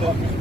nie